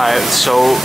Alright, so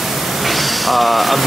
uh, I'm,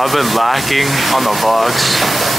I've been lacking on the vlogs.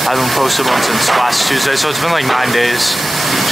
I haven't posted one since last Tuesday, so it's been like nine days.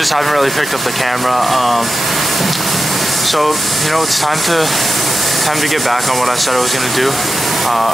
Just haven't really picked up the camera. Um, so you know, it's time to time to get back on what I said I was gonna do. Uh,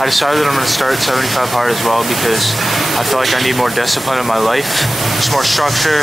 I decided that I'm gonna start 75 hard as well because I feel like I need more discipline in my life. Just more structure,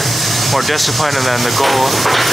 more discipline, and then the goal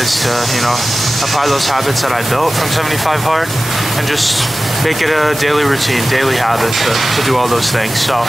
is to, you know, apply those habits that I built from 75 hard and just make it a daily routine, daily habit to, to do all those things. So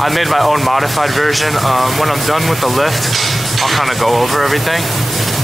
I made my own modified version. Um, when I'm done with the lift, I'll kind of go over everything.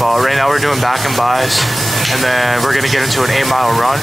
But right now we're doing back and bis, and then we're gonna get into an eight mile run.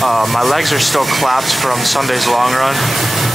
Uh, my legs are still clapped from Sunday's long run,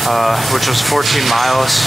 uh, which was 14 miles.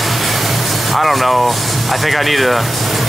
I don't know. I think I need to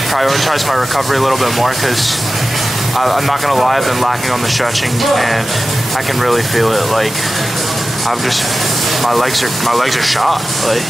prioritize my recovery a little bit more because I'm not gonna lie, I've been lacking on the stretching and I can really feel it. Like I'm just my legs are my legs are shot. Like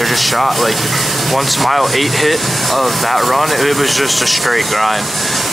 they're just shot. Like once mile eight hit of that run, it was just a straight grind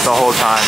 the whole time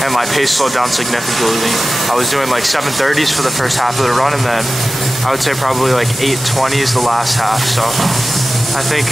and my pace slowed down significantly. I was doing like 730s for the first half of the run and then I would say probably like 820s the last half. So I think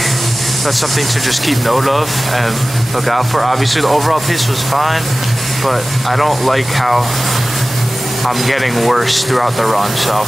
that's something to just keep note of and look out for. Obviously the overall pace was fine, but I don't like how I'm getting worse throughout the run. So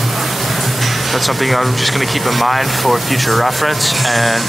that's something I'm just gonna keep in mind for future reference. And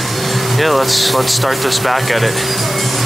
yeah, let's let's start this back at it.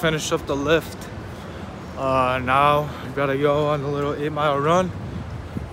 Just finished up the lift. Uh, now I gotta go on a little eight mile run.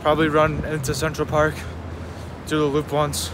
Probably run into Central Park, do the loop once,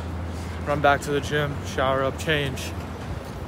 run back to the gym, shower up, change,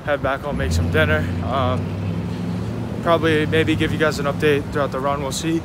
head back home, make some dinner. Um, probably maybe give you guys an update throughout the run. We'll see.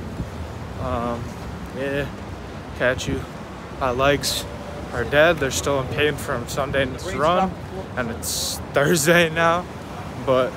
Um, yeah, catch you. My legs are dead. They're still in pain from Sunday's run, and it's Thursday now. But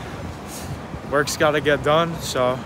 work's got to get done, so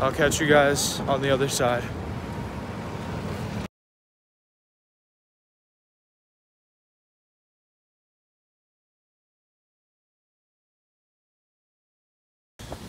I'll catch you guys on the other side.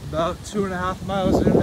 About two and a half miles in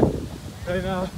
right now,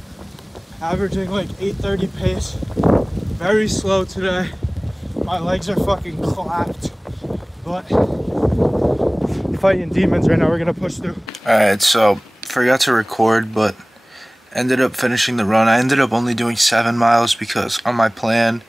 averaging like 8:30 pace. Very slow today. My legs are fucking clapped, but fighting demons right now. We're gonna push through. All right, so forgot to record, but ended up finishing the run. I ended up only doing seven miles because on my plan,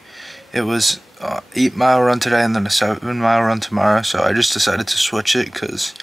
it was uh, eight mile run today and then a seven mile run tomorrow. So I just decided to switch it because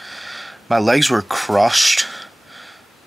my legs were crushed.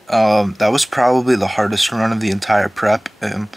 Um, that was probably the hardest run of the entire prep, and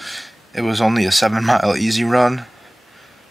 it was only a seven mile easy run.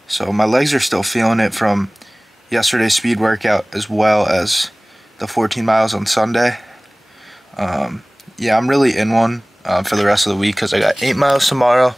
So my legs are still feeling it from yesterday's speed workout as well as the 14 miles on Sunday. Um, yeah, I'm really in one uh, for the rest of the week because I got 8 miles tomorrow.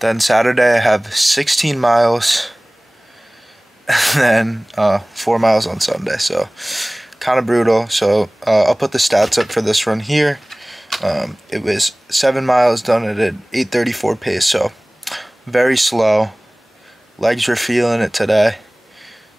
Then Saturday I have 16 miles. And then uh, 4 miles on Sunday. So kind of brutal. So uh, I'll put the stats up for this run here. Um, it was 7 miles done at an 834 pace. So very slow. Legs were feeling it today.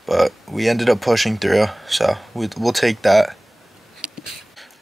But we ended up pushing through. So we, we'll take that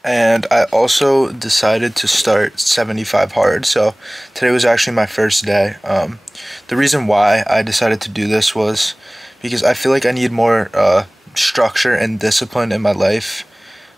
and I also decided to start 75 hard. So today was actually my first day. Um, the reason why I decided to do this was because I feel like I need more uh, structure and discipline in my life,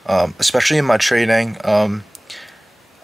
um, especially in my training. Um,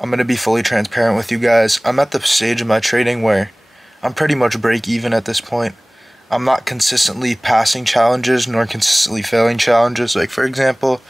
I'm gonna be fully transparent with you guys. I'm at the stage of my trading where I'm pretty much break even at this point. I'm not consistently passing challenges nor consistently failing challenges. Like for example,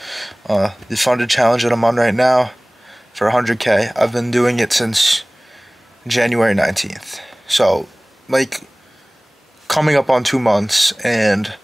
uh, the funded challenge that I'm on right now for 100k, I've been doing it since January 19th. So like coming up on two months and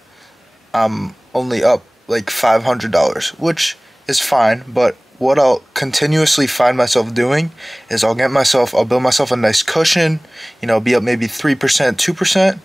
I'm only up like $500, which is fine, but what I'll continuously find myself doing is I'll get myself, I'll build myself a nice cushion, you know, be up maybe 3%, 2%,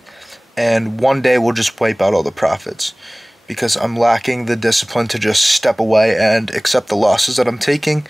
and one day we'll just wipe out all the profits because I'm lacking the discipline to just step away and accept the losses that I'm taking.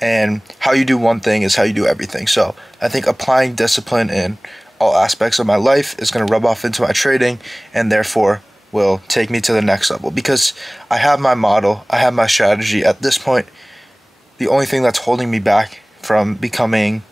And how you do one thing is how you do everything. So I think applying discipline in all aspects of my life is going to rub off into my trading and therefore will take me to the next level because I have my model, I have my strategy. At this point, the only thing that's holding me back from becoming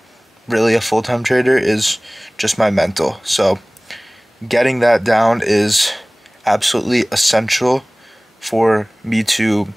really a full time trader is just my mental. So getting that down is absolutely essential for me to,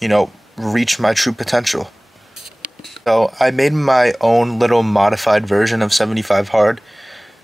you know, reach my true potential. So I made my own little modified version of 75 hard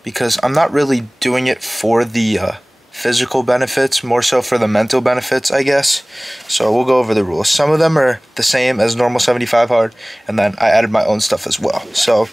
because I'm not really doing it for the uh, physical benefits, more so for the mental benefits, I guess. So we'll go over the rules. Some of them are the same as normal 75 hard, and then I added my own stuff as well. So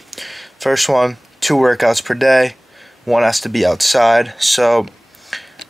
first one, two workouts per day one has to be outside. So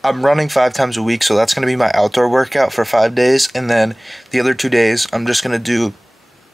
I'm running five times a week, so that's going to be my outdoor workout for five days. And then the other two days, I'm just going to do,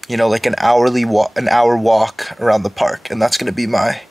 you know, like an hourly walk, an hour walk around the park. And that's going to be my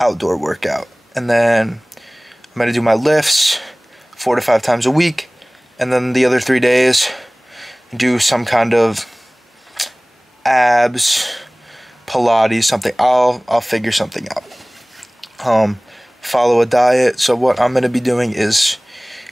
outdoor workout. And then I'm going to do my lifts four to five times a week. And then the other three days, do some kind of abs, Pilates, something. I'll I'll figure something out. Um, follow a diet. So what I'm going to be doing is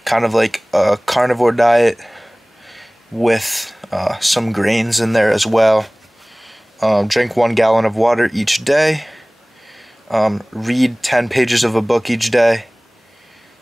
kind of like a carnivore diet with uh, some grains in there as well. Um, drink one gallon of water each day. Um, read 10 pages of a book each day.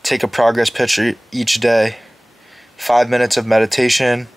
Take a progress picture each day. Five minutes of meditation.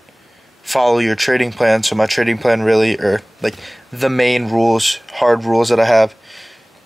Follow your trading plan. So my trading plan really, or like the main rules, hard rules that I have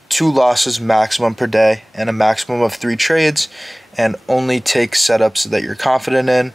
two losses maximum per day and a maximum of three trades and only take setups that you're confident in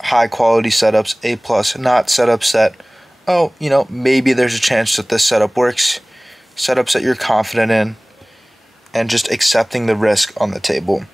high quality setups a plus not setups that oh, you know, maybe there's a chance that this setup works. Setups that you're confident in, and just accepting the risk on the table.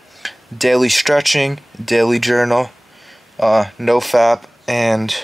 Daily stretching, daily journal, uh, no fap, and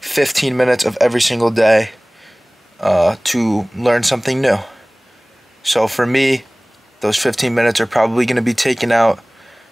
15 minutes of every single day uh, to learn something new. So for me, those 15 minutes are probably going to be taken out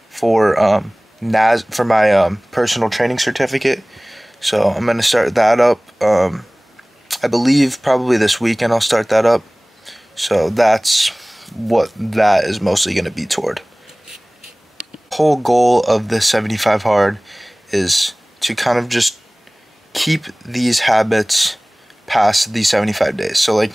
for um, NAS for my um, personal training certificate. So I'm going to start that up. Um, I believe probably this weekend I'll start that up. So that's what that is mostly going to be toward. Whole goal of the 75 hard is to kind of just keep these habits past these 75 days. So like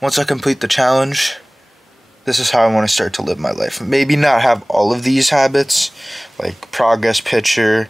once I complete the challenge, this is how I want to start to live my life. Maybe not have all of these habits, like progress picture,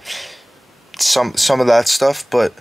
some some of that stuff, but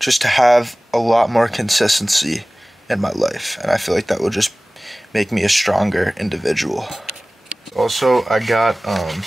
just to have a lot more consistency in my life. And I feel like that will just make me a stronger individual. Also, I got um,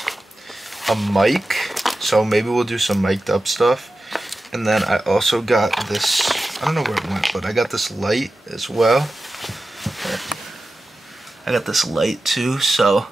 a mic, so maybe we'll do some mic'd up stuff. And then I also got this, I don't know where it went, but I got this light as well. I got this light too, so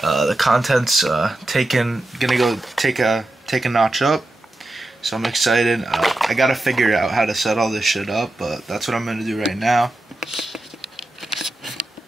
uh, the content's uh, taken, gonna go take a take a notch up. So I'm excited. Uh, I gotta figure out how to set all this shit up, but that's what I'm gonna do right now.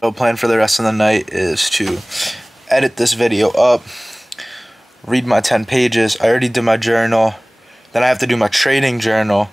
The plan for the rest of the night is to edit this video up, read my 10 pages. I already did my journal. Then I have to do my trading journal.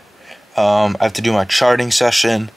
Um, I have to do my charting session.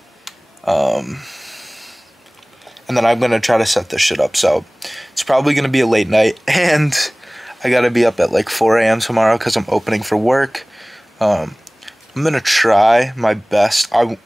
Um, and then I'm gonna try to set this shit up. So it's probably gonna be a late night, and I gotta be up at like 4 a.m. tomorrow because I'm opening for work. Um, I'm gonna try my best. I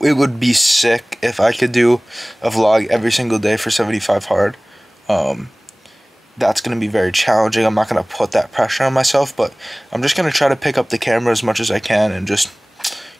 it would be sick if I could do a vlog every single day for 75 hard. Um, that's going to be very challenging. I'm not going to put that pressure on myself, but I'm just going to try to pick up the camera as much as I can and just,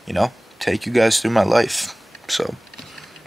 you know, take you guys through my life. So,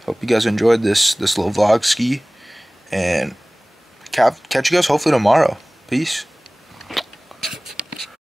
Hope you guys enjoyed this this little vlog ski, and catch you guys hopefully tomorrow. Peace.